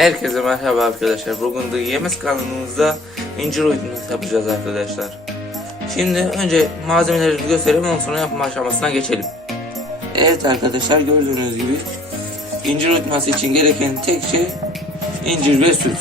Herkese merhaba arkadaşlar. Bugün de Yemez kanalımızda incir uydurması yapacağız arkadaşlar. Şimdi önce malzemeleri göstereyim ondan sonra yapma aşamasına geçelim. Evet arkadaşlar gördüğünüz gibi incir uydurması için gereken tek şey incir ve süt.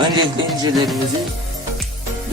Öncelikle incirlerimizi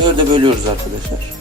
dörde bölüyoruz arkadaşlar.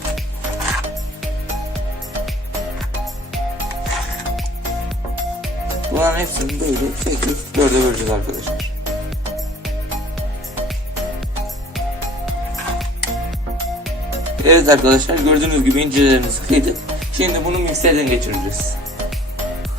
Bunların hepsini böyle tek tek dörde böleceğiz arkadaşlar. Evet arkadaşlar gördüğünüz gibi incirlerimizi kıydık. Şimdi bunu mikserden geçireceğiz.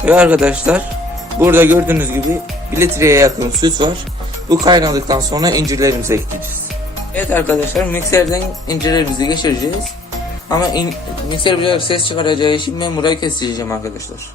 Ve arkadaşlar burada gördüğünüz gibi 1 litreye yakın süt var. Bu kaynadıktan sonra incirlerimizi ekleyeceğiz. Evet arkadaşlar mikserden incirlerimizi geçireceğiz. Ama in, mikser biraz ses çıkaracağı için ben burayı keseceğim arkadaşlar.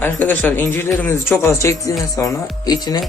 Arkadaşlar incirlerimizi çok az çektikten sonra içine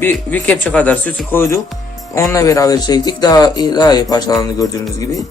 bir, bir kepçe kadar sütü koyduk. Onunla beraber çektik. Daha daha iyi parçalandı gördüğünüz gibi.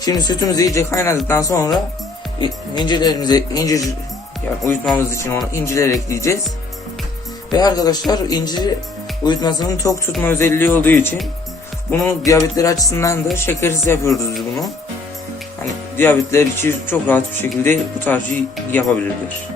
Şimdi sütümüz iyice kaynadıktan sonra i- incirlerimizi incir yani uyutmamız için ona incirler ekleyeceğiz. Ve arkadaşlar incir uyutmasının tok tutma özelliği olduğu için bunu diyabetler açısından da şekersiz yapıyoruz biz bunu. Hani diyabetler için çok rahat bir şekilde bu tercihi yapabilirler.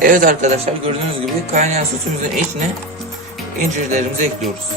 Evet arkadaşlar gördüğünüz gibi kaynayan sütümüzün içine incirlerimizi ekliyoruz.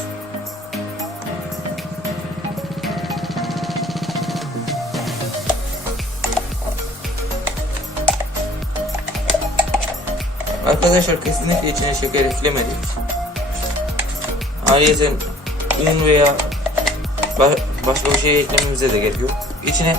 Arkadaşlar kesinlikle içine şeker eklemedik. Ayrıca un veya ba- başka bir şey eklememize de gerek yok. İçine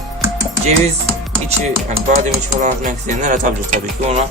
ceviz içi, yani badem içi falan atmak isteyenler atabilir tabii ki ona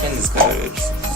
kendiniz karar verirsiniz.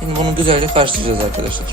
Şimdi bunu güzelce karıştıracağız arkadaşlar.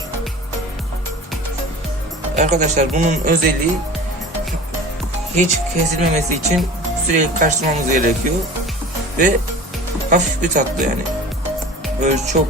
Arkadaşlar bunun özelliği hiç kesilmemesi için sürekli karıştırmamız gerekiyor ve hafif bir tatlı yani böyle çok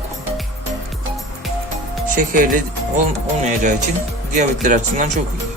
şekerli ol- olmayacağı için diyabetler açısından çok iyi.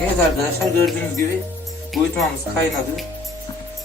Evet arkadaşlar gördüğünüz gibi uyutmamız kaynadı.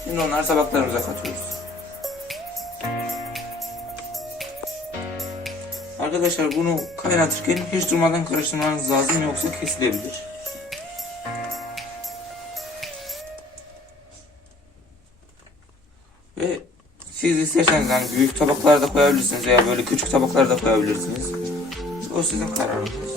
Şimdi onları tabaklarımıza katıyoruz. Arkadaşlar bunu kaynatırken hiç durmadan karıştırmanız lazım yoksa kesilebilir. Ve siz isterseniz hani büyük tabaklarda koyabilirsiniz veya böyle küçük tabaklarda koyabilirsiniz. O sizin kararınız.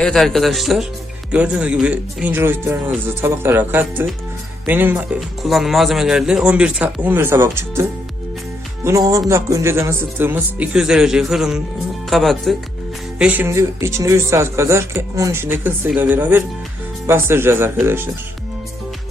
Evet arkadaşlar gördüğünüz gibi incir oyuklarımızı tabaklara kattık. Benim kullandığım malzemelerle 11, ta- 11 tabak çıktı. Bunu 10 dakika önceden ısıttığımız 200 derece fırın kapattık. Ve şimdi içinde 3 saat kadar onun içindeki ısıyla beraber bastıracağız arkadaşlar.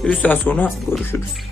3 saat sonra görüşürüz.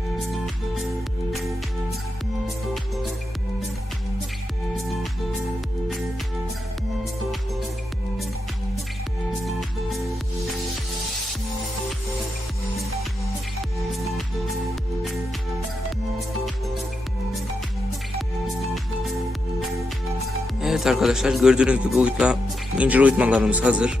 Evet arkadaşlar gördüğünüz gibi uyutma, incir uyutmalarımız hazır.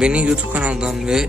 Beni YouTube kanalından ve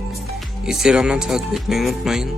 Instagram'dan takip etmeyi unutmayın.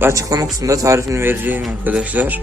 Açıklama kısmında tarifini vereceğim arkadaşlar.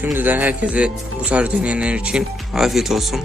Şimdiden herkese bu tarif deneyenler için afiyet olsun.